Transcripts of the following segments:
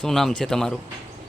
શું નામ છે તમારું?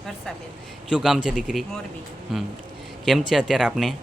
વર્ષાબેન. કયું ગામ છે દીકરી? મોરબી. હમ. કેમ છે અત્યારે આપને?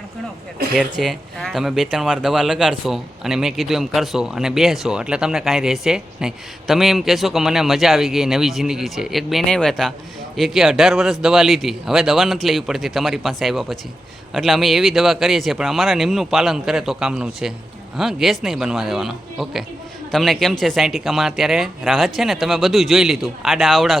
ફેર ફેર છે? તમે બે ત્રણ વાર દવા લગાડશો અને મેં કીધું એમ કરશો અને બેસો એટલે તમને કાંઈ રહેશે નહીં. તમે એમ કહેશો કે મને મજા આવી ગઈ નવી જિંદગી છે. એક બેન આવ્યા હતા એ કે અઢાર વર્ષ દવા લીધી. હવે દવા નથી લેવી પડતી તમારી પાસે આવ્યા પછી. એટલે અમે એવી દવા કરીએ છીએ પણ અમારા નિમનું પાલન કરે તો કામનું છે. હા ગેસ નહીં બનવા દેવાનો. ઓકે. તમને કેમ છે સાયન્ટિકામાં અત્યારે રાહત છે ને તમે બધું જોઈ લીધું. આડા આવડા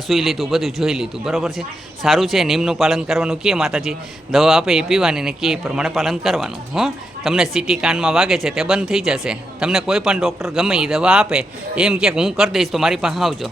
સૂઈ લીધું બધું જોઈ લીધું. બરાબર છે? સારું છે? નિયમનું પાલન કરવાનું કે માતાજી? દવા આપે એ પીવાની ને કે એ પ્રમાણે પાલન કરવાનું હં? તમને સીટી કાનમાં વાગે છે તે બંધ થઈ જશે. તમને કોઈ પણ ડૉક્ટર ગમે એ દવા આપે એમ કે હું કરી દઈશ તો મારી પાસે આવજો.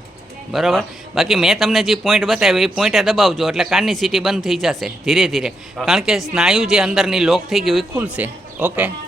બરાબર? બાકી મેં તમને જે પોઈન્ટ બતાવ્યો એ પોઈન્ટે દબાવજો એટલે કાનની સીટી બંધ થઈ જશે ધીરે ધીરે. કારણ કે સ્નાયુ જે અંદરની લોક થઈ ગયું એ ખુલશે. ઓકે?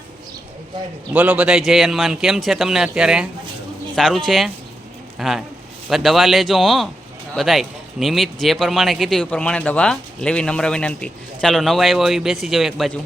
બોલો બધાય, જય હનુમાન. કેમ છે તમને અત્યારે? સારું છે? હા. દવા લેજો, હો. બધાય, નિમિત્ત જે પ્રમાણે કીધું એ પ્રમાણે દવા લેવી નમ્ર વિનંતી. ચાલો, નવા આવ્યો એ બેસી જાવ એક બાજુ.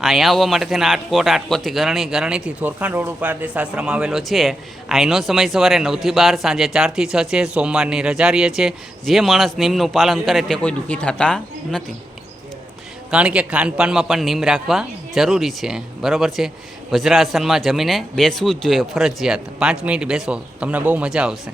અહીંયા આવવા માટે થઈને આટકોટ, આટકોટથી ગરણી, ગરણીથી થોરખાણ રોડ ઉપર આદેશ આશ્રમ આવેલો છે. અહીંનો સમય સવારે નવથી બાર, સાંજે ચારથી છ છે, સોમવારની રજા રહીએ છે. જે માણસ નિયમનું પાલન કરે તે કોઈ દુઃખી થતા નથી. કારણ કે ખાનપાનમાં પણ નિયમ રાખવા જરૂરી છે. બરાબર છે? વજ્રાસનમાં જમીને બેસવું જ જોઈએ, ફરજિયાત. પાંચ મિનિટ બેસો, તમને બહુ મજા આવશે.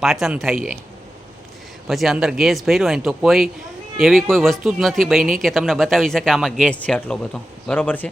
પાચન થઈ જાય પછી અંદર ગેસ ભર્યો હોય ને તો કોઈ એવી કોઈ વસ્તુ જ નથી બની કે તમને બતાવી શકે આમાં ગેસ છે આટલો બધો. બરાબર છે?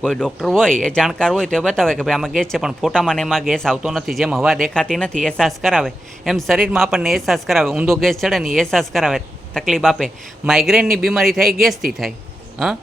કોઈ ડૉક્ટર હોય, એ જાણકાર હોય તો એ બતાવે કે ભાઈ આમાં ગેસ છે, પણ ફોટામાં ને એમાં ગેસ આવતો નથી. જેમ હવા દેખાતી નથી, અહેસાસ કરાવે. એમ શરીરમાં આપણને અહેસાસ કરાવે. ઊંધો ગેસ ચડે ને અહેસાસ કરાવે. તકલીફ આપે. માઇગ્રેનની બીમારી થાય ગેસથી થાય. હા?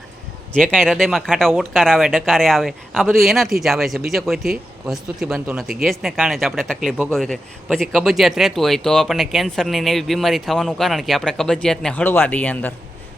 જે કાંઈ હૃદયમાં ખાટા ઓટકાર આવે, ડકારે આવે, આ બધું એનાથી જ આવે છે. બીજા કોઈથી વસ્તુથી બનતું નથી. ગેસને કારણે જ આપણે તકલીફ ભોગવી હોય પછી કબજિયાત રહેતું હોય તો આપણને કેન્સરની ને એવી બીમારી થવાનું કારણ કે આપણે કબજિયાતને હળવા દઈએ અંદર.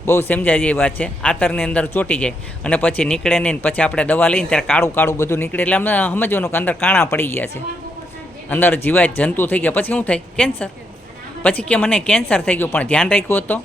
બહુ સમજાય જેવી વાત છે. આતરની અંદર ચોટી જાય અને પછી નીકળે નહીં પછી આપણે દવા લઈને ત્યારે કાળું કાળું બધું નીકળે એટલે અમે સમજવાનું કે અંદર કાણા પડી ગયા છે. અંદર જીવાય જંતુ થઈ ગયા. પછી શું થાય? કેન્સર. પછી કે મને કેન્સર થઈ ગયું, પણ ધ્યાન રાખ્યું હતું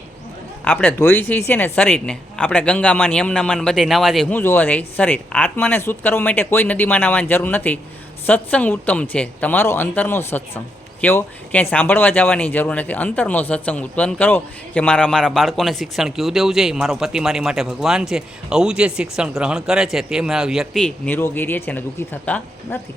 આપણે ધોઈ છીએ છે ને શરીરને. આપણે ગંગામાં યમનામાં બધે નવા જઈએ શું જોવા જાય શરીર. આત્માને શુદ્ધ કરવા માટે કોઈ નદીમાં નાવાની જરૂર નથી. સત્સંગ ઉત્તમ છે. તમારો અંતરનો સત્સંગ. કેવો? ક્યાંય સાંભળવા જવાની જરૂર નથી. અંતરનો સત્સંગ ઉત્પન્ન કરો કે મારા મારા બાળકોને શિક્ષણ કેવું દેવું જોઈએ? મારો પતિ મારી માટે ભગવાન છે. આવું જે શિક્ષણ ગ્રહણ કરે છે તે વ્યક્તિ નિરોગી રહે છે અને દુઃખી થતા નથી.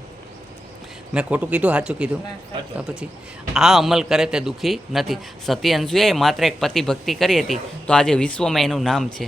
મેં ખોટું કીધું સાચું કીધું. તો પછી આ અમલ કરે તે દુઃખી નથી. સતી અંશુએ માત્ર એક પતિ ભક્તિ કરી હતી તો આજે વિશ્વમાં એનું નામ છે.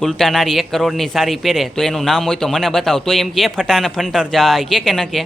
ઉલટા નારી એક કરોડની સાડી પહેરે તો એનું નામ હોય તો મને બતાવો. તો એમ કે ફટાને ફંટર જાય કે કે ન કે?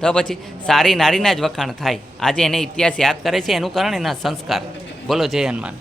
તો પછી સારી નારીના જ વખાણ થાય. આજે એને ઇતિહાસ યાદ કરે છે એનું કારણ એના સંસ્કાર. બોલો જય હનુમાન.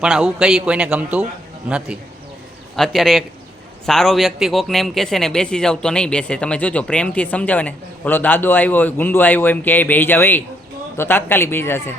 પણ આવું કંઈ કોઈને ગમતું નથી. અત્યારે એક સારો વ્યક્તિ કોકને એમ કહેશે ને બેસી જાવ તો નહીં બેસે. તમે જોજો, પ્રેમથી સમજાવે ને. ઓલો દાદો આવ્યો હોય, ગુંડો આવ્યો એમ કે બેસી જાવ એ તો તાત્કાલિક બેસી જશે.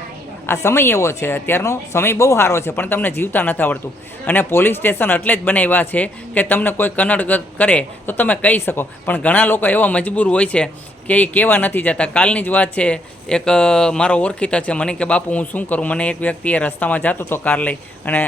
આ સમય એવો છે, અત્યારનો સમય બહુ સારો છે, પણ તમને જીવતા નથી આવડતું. અને પોલીસ સ્ટેશન એટલે જ બનાવ્યા છે કે તમને કોઈ કનડ કરે તો તમે કહી શકો. પણ ઘણા લોકો એવા મજબૂર હોય છે કે એ કહેવા નથી જતા. કાલની જ વાત છે, એક મારો ઓળખીતા છે. મને કે, બાપુ, હું શું કરું? મને એક વ્યક્તિએ રસ્તામાં જતો હતો કાર લઈ અને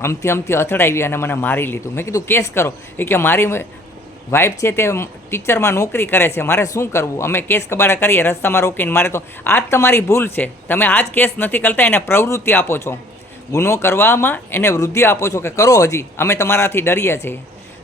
આમથી આમથી અથડાવી અને મને મારી લીધું. મેં કીધું, કેસ કરો. એ કે, મારી વાઈફ છે તે ટીચરમાં નોકરી કરે છે, મારે શું કરવું? અમે કેસ કબાડા કરીએ, રસ્તામાં રોકીને મારે તો આ જ તમારી ભૂલ છે. તમે આ જ કેસ નથી કરતા, એને પ્રવૃત્તિ આપો છો. ગુનો કરવામાં એને વૃદ્ધિ આપો છો કે કરો હજી. અમે તમારાથી ડરીએ છીએ.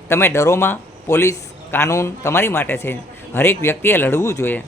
તમે ડરોમાં, પોલીસ, કાનૂન તમારી માટે છે. હરેક વ્યક્તિએ લડવું જોઈએ?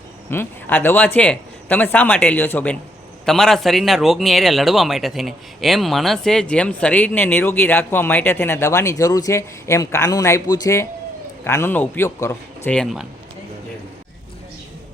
આ દવા છે. તમે શા માટે લ્યો છો બેન? તમારા શરીરના રોગની એરે લડવા માટે થઈને. એમ માણસે જેમ શરીરને નિરોગી રાખવા માટે થઈને દવાની જરૂર છે એમ કાનૂન આપ્યું છે. કાનૂનનો ઉપયોગ કરો. જય હનુમાન.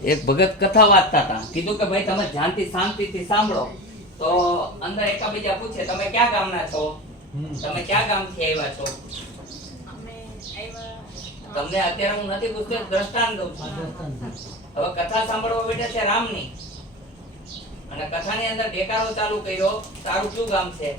એક ભગત કથા વાંચતા હતા. કીધું કે ભાઈ તમે ધ્યાનથી શાંતિથી સાંભળો. તો અંદર એકાબીજા પૂછે તમે ક્યાં ગામના છો? તમે ક્યાં ગામથી આવ્યા છો? તમને અત્યારે હું નથી પૂછતો દ્રષ્ટાંત દઉં હવે કથા સાંભળવા બેઠા છે રામની. કથાની અંદર દેકારો ચાલુ કર્યો. તારું શું ગામ છે?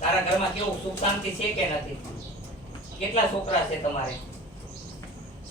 તારા ઘરમાં કેવું સુખ શાંતિ છે કે નથી? કેટલા છોકરા છે તમારે?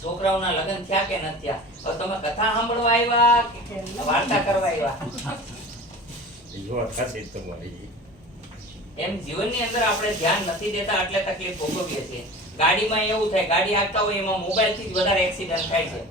છોકરાઓના લગ્ન થયા કે નથી થયા? હવે તમે કથા સાંભળવા આવ્યા કે વાર્તા કરવા આવ્યા? એમ જીવનની અંદર આપણે ધ્યાન નથી દેતા એટલે તકલીફ ભોગવીએ છીએ. ગાડીમાં એવું થાય ગાડી હાંકતા હોય એમાં મોબાઈલથી જ વધારે એક્સિડન્ટ થાય છે.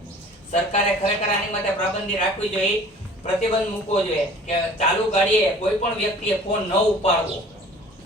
સરકારે ખરેખર આની માટે પાબંદી રાખવી જોઈએ. પ્રતિબંધ મૂકવો જોઈએ કે ચાલુ ગાડીએ કોઈ પણ વ્યક્તિએ ફોન ન ઉપાડવો.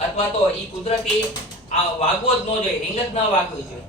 અથવા તો એ કુદરતી આ વાગવો જ ન જોઈએ, રિંગ જ ન વાગવી જોઈએ.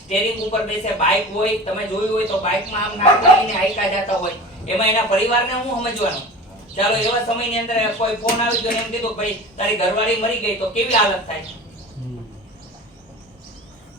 સ્ટેરિંગ ઉપર બેસે બાઇક હોય, તમે જોયું હોય તો બાઇકમાં આમ નાક કરીને હાઈકા જતા હોય. એમાં એના પરિવારને હું સમજવાનું? ચાલો એવા સમયની અંદર કોઈ ફોન આવી ગયો એમ કીધું ભાઈ તારી ઘરવાળી મરી ગઈ તો કેવી હાલત થાય?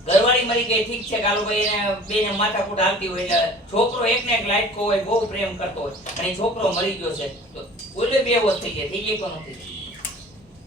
ઘરવાળી મરી ગઈ ઠીક છે કાલુભાઈ એને બેને માથાકૂટ આવતી હોય એટલે છોકરો એક ને એક લાયકો હોય બહુ પ્રેમ કરતો હોય. અને છોકરો મરી ગયો છે તો ઓલે બેહોશ થઈ ગયા થઈ ગઈ પણ નથી.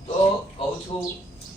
તો કહું છું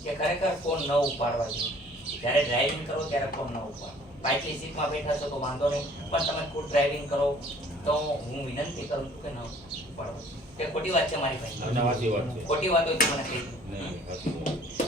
કે ખરેખર ફોન ન ઉપાડવા જોઈએ. જ્યારે ડ્રાઇવિંગ કરો ત્યારે ફોન ન ઉપાડો. પાછલી સીટમાં બેઠા છો તો વાંધો નહીં પણ તમે ખુદ ડ્રાઇવિંગ કરો તો હું વિનંતી કરું છું કે ન ઉપાડો તે ખોટી વાત છે મારી પાસે. ખોટી વાત મને કહી.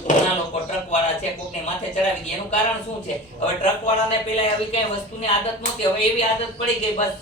ઘણા લોકો ટ્રક વાળા છે, કોકને માથે ચડાવી દે. એનું કારણ શું છે? હવે ટ્રક વાળાને પેલા એવી કઈ વસ્તુની આદત નહોતી, હવે એવી આદત પડી ગઈ બસ.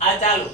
આ ચાલુ.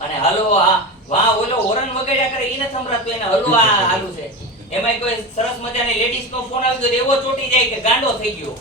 અને હલો આ વાહ, ઓલો હોરન વગાડ્યા કરે એને સંભળાતું એને. હલો, આ હાલું છે. એમાં કોઈ સરસ મજાની લેડીઝ નો ફોન આવી એવો ચોટી જાય કે ગાંડો થઈ ગયો.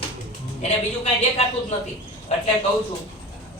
એને બીજું કઈ દેખાતું જ નથી. એટલે કહું છું,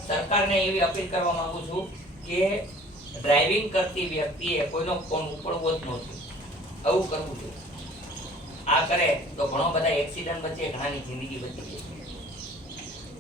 સરકારને એવી અપીલ કરવા માંગુ છું કે ડ્રાઇવિંગ કરતી વ્યક્તિએ કોઈનો ફોન ઉપડવો જ નથી આવું કરવું જોઈએ. આ કરે તો ઘણો બધા એક્સિડન્ટ બચે ઘણાની જિંદગી બચી જાય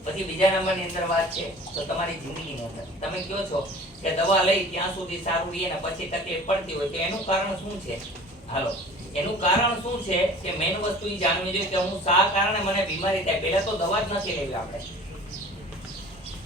પછી બીજા નંબરની અંદર વાત છે, તો તમારી જિંદગીની અંદર તમે કહો છો કે દવા લઈ ત્યાં સુધી સારું રહીએ ને પછી તકલીફ પડતી હોય તો એનું કારણ શું છે? હાલો. એનું કારણ શું છે કે મેઇન વસ્તુ એ જાણવી જોઈએ કે હું શા કારણે મને બીમારી થાય. પહેલા તો દવા જ નથી લેવી આપણે.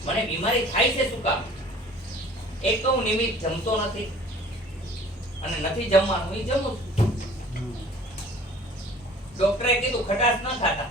મને બીમારી થાય છે શું કામ? એક તો હું નિયમિત જમતો નથી અને નથી જમવાનું એ જમું છું. ડોક્ટરે કીધું ખટાશ ન ખાતા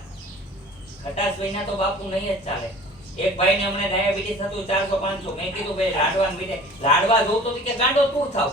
ખટાશ વિના તો બાપુ નહીં જ ચાલે. એક ભાઈને હમણાં ડાયાબિટીસ હતું ચારસો પાંચસો. મેં કીધું ભાઈ લાડવા ને લાડવા જોતો કે ગાંડો તું થાવ.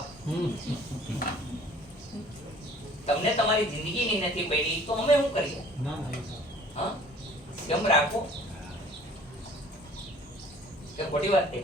તમને તમારી જિંદગીની નથી પડી તો અમે શું કરીએ? હા? કેમ રાખો. કે ખોટી વાત છે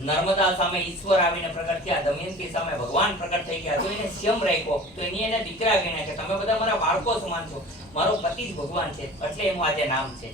નર્મદા સામે ઈશ્વર આવીને પ્રગટ થયા, દમયંતી સામે ભગવાન પ્રગટ થઈ ગયા તો એને સ્યમ રાખ્યો. તો એની એને દીકરા ગણ્યા કે તમે બધા મારા બાળકો સમાન છો મારો પતિ જ ભગવાન છે, એટલે એનું આજે નામ છે.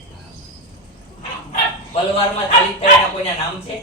પલવારમાં દલિત થયેલા કોઈના નામ છે?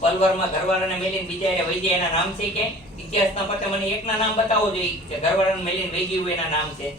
પલવારમાં ઘરવાળાને મેલીને બીજા એને વહી એના નામ છે કે? ઇતિહાસના પતે મને એકના નામ બતાવો જોઈએ કે ઘરવાળાને મેલીને વહી ગયું એના નામ છે.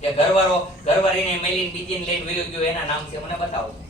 કે ઘરવાળો, ઘરવાળીને મેલીને બીજીને લઈને વહી ગયો એના નામ છે, મને બતાવો.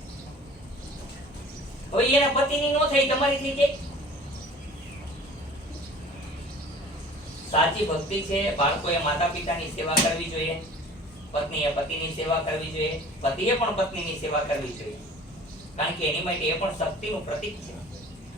હવે એના પતિની નો થઈ તમારી થઈ જાય સાચી ભક્તિ છે, બાળકોએ માતા પિતાની સેવા કરવી જોઈએ, પત્નીએ પતિની સેવા કરવી જોઈએ, પતિએ પણ પત્નીની સેવા કરવી જોઈએ. કારણ કે એની માટે એ પણ શક્તિનું પ્રતીક છે.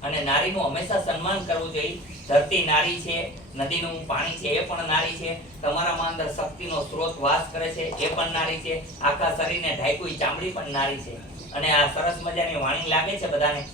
અને નારીનું હંમેશા સન્માન કરવું જોઈએ. ધરતી નારી છે, નદીનું પાણી છે, એ પણ નારી છે. તમારામાં અંદર શક્તિનો સ્ત્રોત વાસ કરે છે, એ પણ નારી છે. આખા શરીરને ઢાંકુઈ ચામડી પણ નારી છે. અને આ સરસ મજાની વાણી લાગે છે બધાને.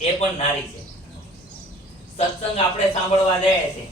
એ પણ નારી છે. સત્સંગ આપણે સાંભળવા જાય છે.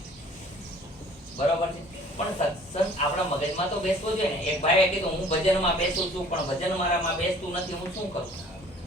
બરોબર છે? પણ સત્સંગ આપણા મગજમાં તો બેસવો જોઈએ ને. એક ભાઈએ કીધું, હું ભજનમાં બેસું છું, પણ ભજન મારામાં બેસતું નથી. હું શું કરું?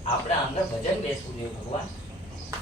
આપણા અંદર ભજન બેસવું જોઈએ ભગવાન.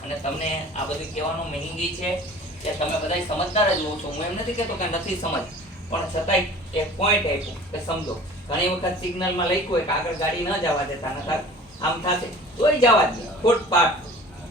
અને તમને આ બધું કહેવાનું મિનિંગ છે કે તમે બધા સમજદાર જ હોવ છો. હું એમ નથી કહેતો કે નથી સમજ. પણ છતાંય એક પોઈન્ટ આપ્યું કે સમજો. ઘણી વખત સિગ્નલમાં લખ્યું હોય કે આગળ ગાડી ન જવા દેતા નતા આમ થશે. તોય જવા દે. ફૂટપાથ.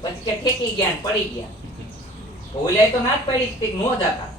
પછી કે ઠેકી ગયા પડી ગયા. ઓલાય તો ના જ પડી કે નો જતા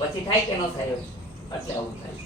પછી થાય કે ન થાય એટલે આવું થાય.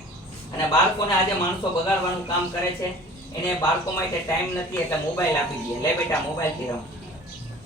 અને બાળકોને આજે માણસો બગાડવાનું કામ કરે છે. એને બાળકો માટે ટાઈમ નથી, એટલે મોબાઈલ આપી દે લે બેટા મોબાઈલથી રમ.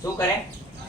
શું કરે?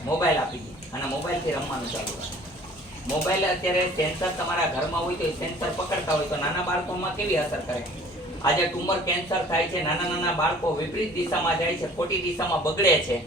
મોબાઈલ આપી દે અને મોબાઈલથી રમવાનું ચાલુ કરે મોબાઈલ અત્યારે સેન્સર તમારા ઘરમાં હોય તો સેન્સર પકડતા હોય તો નાના બાળકોમાં કેવી અસર કરે? આજે ટ્યુમર કેન્સર થાય છે, નાના નાના બાળકો વિપરીત દિશામાં જાય છે, ખોટી દિશામાં બગડે છે.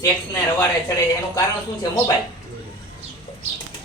સેક્સ ને રવાડે ચડે એનું કારણ શું છે? મોબાઈલ.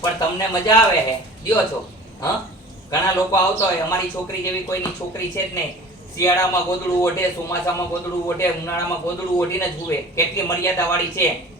પણ તમને મજા આવે હે. દિયો છો. હા? ઘણા લોકો આવતા હોય, અમારી છોકરી જેવી કોઈની છોકરી છે જ નહીં. શિયાળામાં ગોદડું ઓઢે, ચોમાસામાં ગોદડું ઓઢે, ઉનાળામાં ગોદડું ઓઢીને જ જુએ કેટલી મર્યાદા વાળી છે.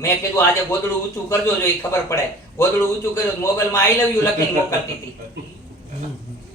મેં કીધું આજે ગોદડું ઊંચું કરજો જો એ ખબર પડે. ગોદડું ઊંચું કર્યું મોબાઈલમાં આઈ લવ યુ લખીને મોકલતી હતી.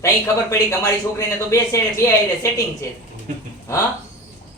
તઈ ખબર પડી કે અમારી છોકરીને તો બે છે બે આઈ સેટિંગ છે. હા?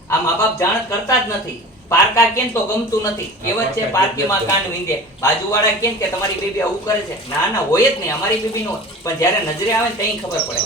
આ મા બાપ જાણ કરતા જ નથી. પારકા કેમ તો ગમતું નથી. કહેવત છે પારકીમાં કાન વિંધે. બાજુવાળા કેમ કે તમારી બેબી આવું કરે છે? ના ના હોય જ નહીં. અમારી બેબી નો પણ જ્યારે નજરે આવે ને તઈ ખબર પડે.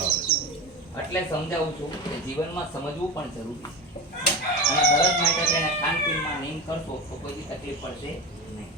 એટલે સમજાવું છું કે જીવનમાં સમજવું પણ જરૂરી છે. અને ગરજ માટે તેને ખાનપીનમાં નિયમ કરશો તો કોઈ તકલીફ પડશે નહીં.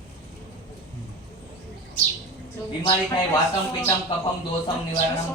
બીમારી થાય વાતમ પિતમ કપમ દોષમ નિવારણમ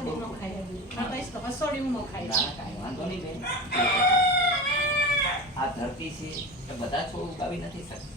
વાંધો નહીં બેન. આ ધરતી છે બધા છોડ ઉગાવી નથી શકતા.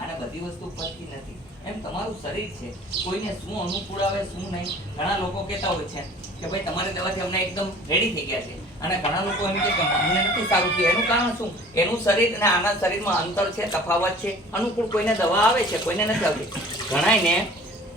અને બધી વસ્તુ પચતી નથી. એમ તમારું શરીર છે. કોઈને શું અનુકૂળ આવે, શું નહીં, ઘણા લોકો કહેતા હોય છે કે ભાઈ તમારી દવાથી અમને એકદમ રેડી થઈ ગયા છે. અને ઘણા લોકો એમ કે અમને નથી સારું થયું. એનું કારણ શું? એનું શરીર અને આના શરીરમાં અંતર છે, તફાવત છે. અનુકૂળ કોઈને દવા આવે છે, કોઈને નથી આવતી. ઘણાયને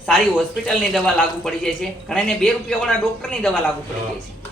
સારી હોસ્પિટલની દવા લાગુ પડી જાય છે. ઘણાને બે રૂપિયાવાળા ડોક્ટરની દવા લાગુ પડી જાય છે.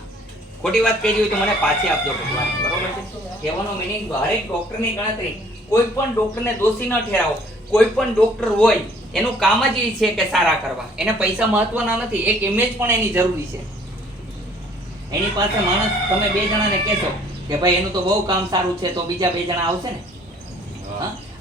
ખોટી વાત કહી હોય તો મને પાછી આપજો ભગવાન. બરોબર છે? કહેવાનો મિનિંગ હરેક ડૉક્ટરની ગણતરી. કોઈ પણ ડૉક્ટરને દોષી ન ઠેરાવો. કોઈ પણ ડૉક્ટર હોય એનું કામ જ એ છે કે સારા કરવા. એને પૈસા મહત્વના નથી એક ઇમેજ પણ એની જરૂરી છે. એની પાસે માણસ તમે બે જણાને કહેશો કે ભાઈ એનું તો બહુ કામ સારું છે તો બીજા બે જણા આવશે ને?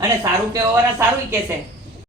અને સારું કહેવાવાળા સારું કહેશે.